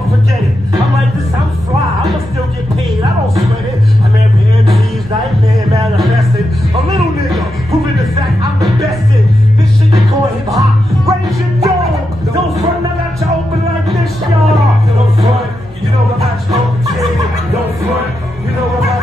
never forget it. I'm like, this, I'm fly. I'ma still get paid. I don't sweat it. I'm every MC's nightmare manifested. A little nigga proving the fact I'm the best in. This shit you call hip hop. Raise your dog. Don't front, I got you open like this, y'all. Don't front. You know about your own shit. Don't front. You know about